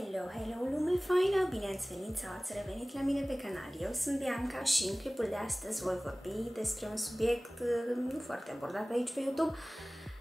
Hello, hello, lume faină! Bine ați venit sau ați revenit la mine pe canal. Eu sunt Bianca și în clipul de astăzi voi vorbi despre un subiect uh, nu foarte abordat aici pe YouTube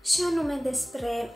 și anume despre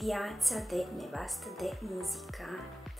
viața de nevastă de muzicant.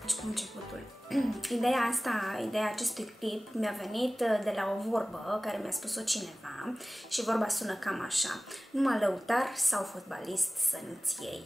Deci cu începutul. Ideea asta, ideea acestui clip mi-a venit uh, de la o vorbă care mi-a spus-o cineva și vorba sună cam așa. Numai lăutar sau fotbalist să nu-ți iei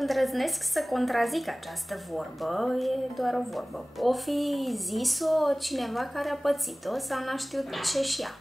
îndrăznesc să contrazic această vorbă, e doar o vorbă. O fi zis-o cineva care a pățit-o sau n-a știut ce și ea.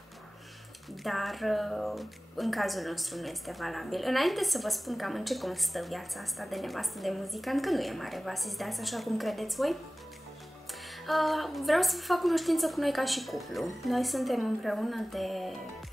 Dar uh, în cazul nostru nu este valabil. Înainte să vă spun cam în ce constă viața asta de nevastă de muzicant, că nu e mare vasis de asta, așa cum credeți voi, uh, vreau să vă fac cunoștință cu noi ca și cuplu. Noi suntem împreună de uh,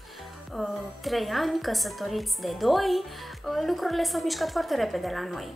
3 ani, căsătoriți de 2, uh, lucrurile s-au mișcat foarte repede la noi.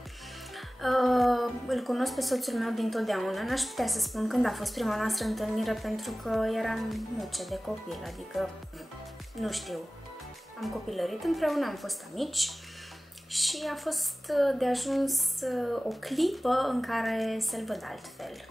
Uh, îl cunosc pe soțul meu din totdeauna. N-aș putea să spun când a fost prima noastră întâlnire pentru că eram muce de copil, adică nu știu. Am copilărit împreună, am fost amici și a fost uh, de ajuns uh, o clipă în care să-l văd altfel.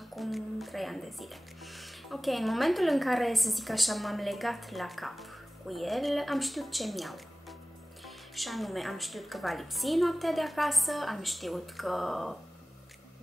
Acum trei ani de zile. Ok, în momentul în care, să zic așa, m-am legat la cap cu el, am știut ce mi-au. Și anume, am știut că va lipsi noaptea de acasă, am știut că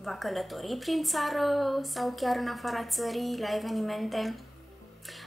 va călători prin țară sau chiar în afara țării la evenimente.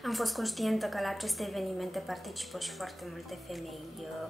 Am fost conștientă că la aceste evenimente participă și foarte multe femei, uh,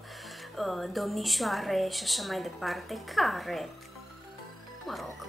uh, domnișoare și așa mai departe, care, mă rog,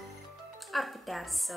ar putea să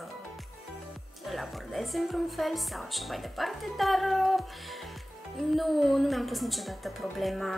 îl abordeze în vreun fel sau așa mai departe, dar uh, nu, nu mi-am pus niciodată problema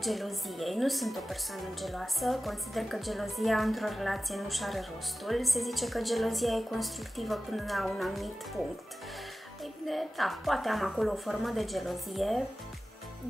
geloziei. Nu sunt o persoană geloasă. Consider că gelozia într-o relație nu și are rostul. Se zice că gelozia e constructivă până la un anumit punct. Ei bine, da, poate am acolo o formă de gelozie,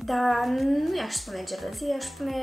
dar nu i-aș spune gelozie, aș spune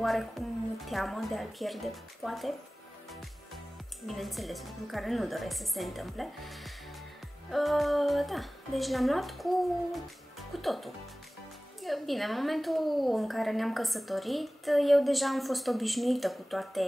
oarecum teamă de a-l pierde, poate. Bineînțeles, lucru care nu doresc să se întâmple. Uh, da, deci l-am luat cu cu totul. Bine, în momentul în care ne-am căsătorit, eu deja am fost obișnuită cu toate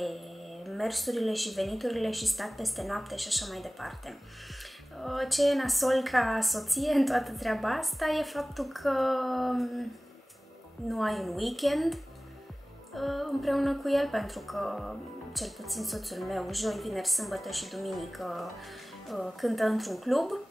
mersurile și veniturile și stat peste noapte și așa mai departe. Ce e nasol ca soție în toată treaba asta e faptul că nu ai un weekend uh, împreună cu el, pentru că cel puțin soțul meu, joi, vineri, sâmbătă și duminică uh, cântă într-un club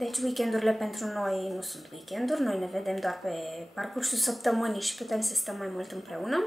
deci weekendurile pentru noi nu sunt weekenduri, noi ne vedem doar pe parcursul săptămânii și putem să stăm mai mult împreună.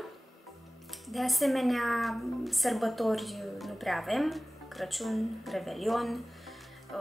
De asemenea, sărbători nu prea avem, Crăciun, Revelion,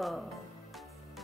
uh,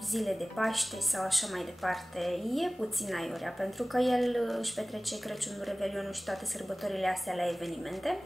zile de Paște sau așa mai departe. E puțin aiurea, pentru că el își petrece Crăciunul, Revelionul și toate sărbătorile astea la evenimente,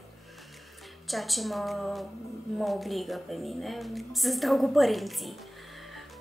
ceea ce mă, mă obligă pe mine să stau cu părinții.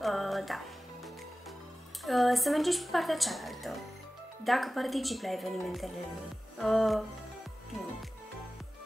Uh, da. Uh, să mergem și pe partea cealaltă. Dacă particip la evenimentele lui. Uh, nu.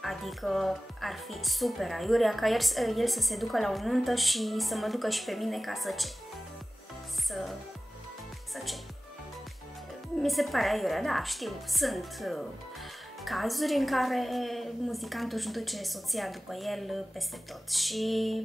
Adică ar fi super aiurea ca el, el să se ducă la o nuntă și să mă ducă și pe mine ca să ce? Să... să ce? Mi se pare aiurea, da, știu, sunt uh, cazuri în care muzicantul își duce soția după el peste tot și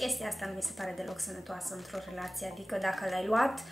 chestia asta nu mi se pare deloc sănătoasă într-o relație, adică dacă l-ai luat,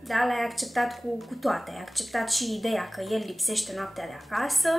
da, l-ai acceptat cu, cu toate, ai acceptat și ideea că el lipsește noaptea de acasă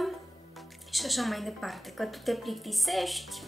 și așa mai departe, că tu te plictisești,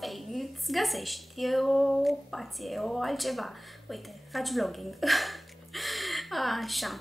păi, îți găsești, e o ocupație, o altceva. Uite, faci vlogging. așa.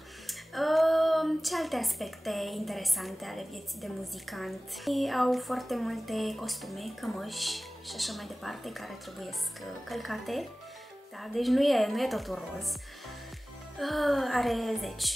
Ce alte aspecte interesante ale vieții de muzicant? Ei au foarte multe costume, cămăși și așa mai departe care trebuie uh, călcate. Da? Deci nu e, nu e totul roz. Uh, are zeci,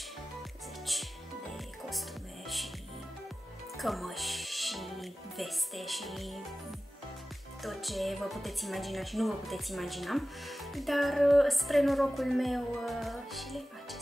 zeci de costume și cămăși și veste și tot ce vă puteți imagina și nu vă puteți imagina, dar uh, spre norocul meu uh, și le face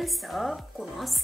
Însă, cunosc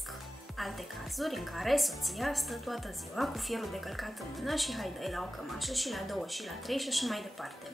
alte cazuri în care soția stă toată ziua cu fierul de călcat în mână și haidai la o cămașă și la două și la trei și așa mai departe.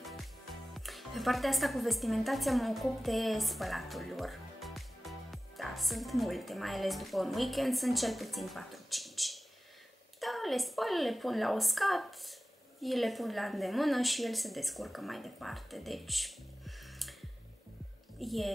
Pe partea asta cu vestimentația mă ocup de spălatul lor. Da, sunt multe, mai ales după un weekend, sunt cel puțin 4-5. le spală, le pun la uscat, le pun la îndemână și el se descurcă mai departe. Deci e,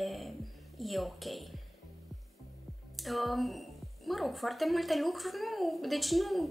e ok. Mă rog, foarte multe lucruri nu, deci nu,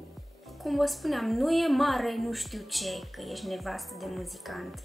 cum vă spuneam, nu e mare, nu știu ce, că ești nevastă de muzicant.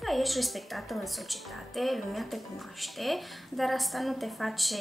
Da, ești respectată în societate, lumea te cunoaște, dar asta nu te face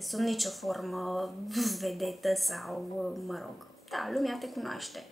sub nicio formă vedetă sau, mă rog, da, lumea te cunoaște.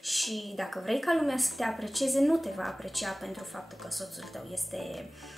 Și dacă vrei ca lumea să te aprecieze, nu te va aprecia pentru faptul că soțul tău este uh,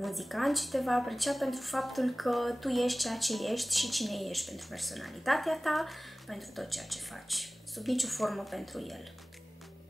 muzicant, ci te va aprecia pentru faptul că tu ești ceea ce ești și cine ești pentru personalitatea ta, pentru tot ceea ce faci. Sub nicio formă pentru el.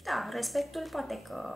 Da, respectul poate că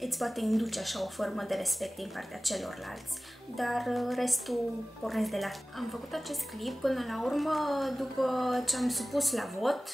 îți poate induce așa o formă de respect din partea celorlalți, dar uh, restul pornesc de la... Am făcut acest clip până la urmă după ce am supus la vot.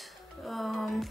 Um,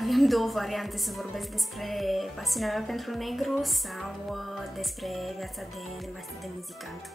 aveam două variante să vorbesc despre pasiunea mea pentru negru sau uh, despre viața de nevastă de muzicant.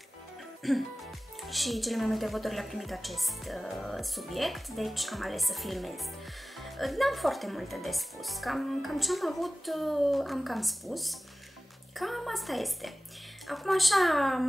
și cele mai multe voturi le-a primit acest uh, subiect, deci am ales să filmez. N-am foarte multe de spus. Cam, cam ce am avut, uh, am cam spus. Cam asta este. Acum așa,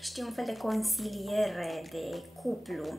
știu, un fel de consiliere de cuplu.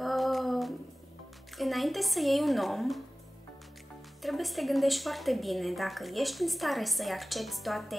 Uh, înainte să iei un om, trebuie să te gândești foarte bine dacă ești în stare să-i accepti toate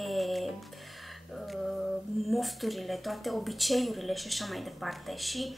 uh, mofturile, toate obiceiurile și așa mai departe. Și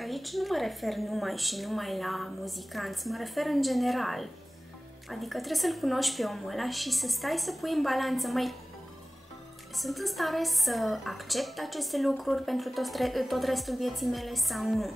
Aici nu mă refer numai și numai la muzicanți, mă refer în general. Adică trebuie să-l cunoști pe omul ăla și să stai să pui în balanță, mai sunt în stare să accept aceste lucruri pentru tot, tot restul vieții mele sau nu.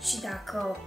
Și dacă,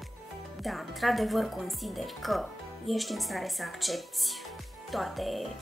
da, într-adevăr consider că ești în stare să accepti toate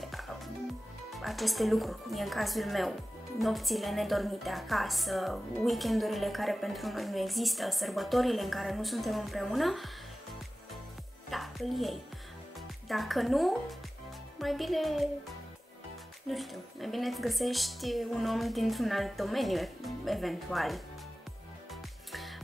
aceste lucruri, cum e în cazul meu, nopțile nedormite acasă, weekendurile care pentru noi nu există, sărbătorile în care nu suntem împreună, da, îl iei. Dacă nu, mai bine, nu știu, mai bine îți găsești un om dintr-un alt domeniu, eventual.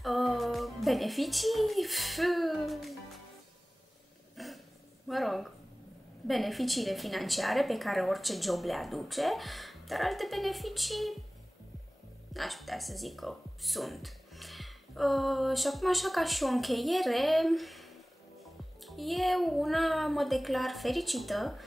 Uh, beneficii? Mă rog, beneficiile financiare pe care orice job le aduce, dar alte beneficii n-aș putea să zic că sunt. Uh, și acum, așa ca și o încheiere, eu una mă declar fericită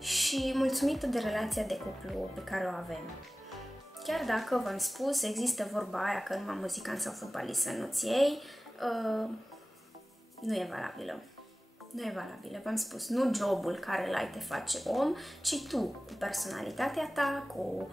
și mulțumită de relația de cuplu pe care o avem. Chiar dacă, v-am spus, există vorba aia că numai muzicant sau fotbalist să nu-ți iei, uh, nu e valabilă nu e valabilă. V-am spus, nu jobul care l-ai te face om, ci tu, cu personalitatea ta, cu,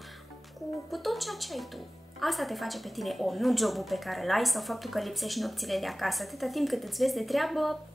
cu, cu tot ceea ce ai tu. Asta te face pe tine om, nu jobul pe care l-ai sau faptul că lipsești nopțile de acasă. Atâta timp cât îți vezi de treabă,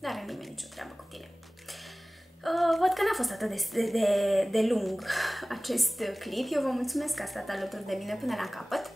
nu are nimeni nicio treabă cu tine. Uh, văd că n-a fost atât de, de, de lung acest clip. Eu vă mulțumesc că a stat alături de mine până la capăt.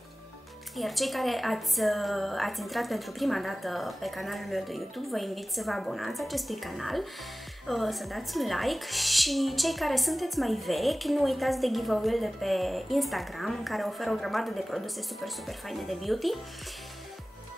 Iar cei care ați, uh, ați intrat pentru prima dată pe canalul meu de YouTube, vă invit să vă abonați acestui canal, uh, să dați un like și cei care sunteți mai vechi, nu uitați de giveaway de pe Instagram, care oferă o grămadă de produse super, super faine de beauty.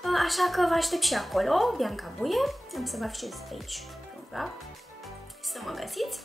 Uh, așa că vă aștept și acolo, Bianca Buie, am să vă afișez aici, da? Să mă găsiți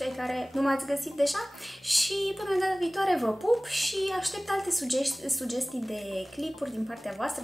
cei care nu m-ați găsit deja. Și până data viitoare vă pup și aștept alte sugestii, sugestii de clipuri din partea voastră